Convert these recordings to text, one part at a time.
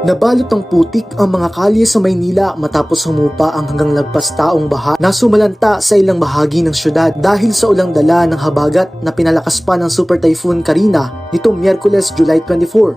Nabalot ng putik ang mga kalye sa Maynila matapos humupa ang hanggang lagpas taong baha na sumalanta sa ilang bahagi ng syudad dahil sa ulang dala ng habagat na pinalakas pa ng Super Typhoon Karina nitong Miyerkules, July 24.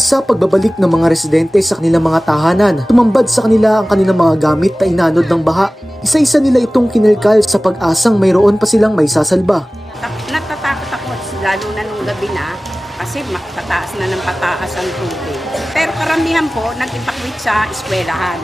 Sa pagbabalik ng mga residente sa kanilang mga tahanan, tumambad sa kanila ang kanilang mga gamit na inanod ng baha. Isa-isa nila itong kinilkal sa pag-asang mayroon pa silang may sasalba. Tak- Natatakot ako, lalo na nung gabi na, kasi matataas na ng pataas ang tubig. Pero karamihan po, nag-evacuate sa eskwelahan.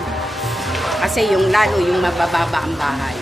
Kasi yung lalo yung mabababa ang bahay.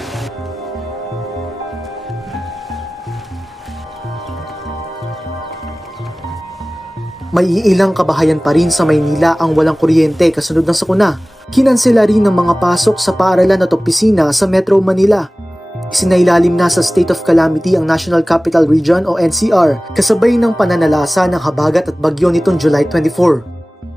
May iilang kabahayan pa rin sa Maynila ang walang kuryente kasunod ng sakuna. Kinansela rin ng mga pasok sa paaralan at opisina sa Metro Manila. Isinailalim na sa state of calamity ang National Capital Region o NCR kasabay ng pananalasa ng habagat at bagyo nitong July 24.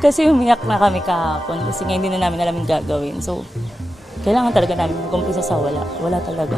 Kasi umiyak na kami kahapon kasi nga hindi na namin alam yung gagawin. So, kailangan talaga namin mag-umpisa sa wala. Wala talaga.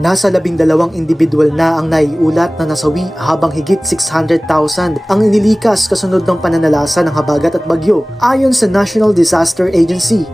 Nasa labing dalawang individual na ang naiulat na nasawi habang higit 600,000 ang inilikas kasunod ng pananalasa ng habagat at bagyo ayon sa National Disaster Agency.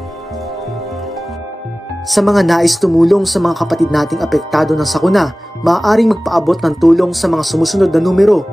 Sa mga nais tumulong sa mga kapatid nating apektado ng sakuna, maaaring magpaabot ng tulong sa mga sumusunod na numero.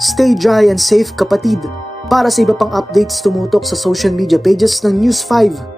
Stay dry and safe kapatid. Para sa iba pang updates tumutok sa social media pages ng News 5.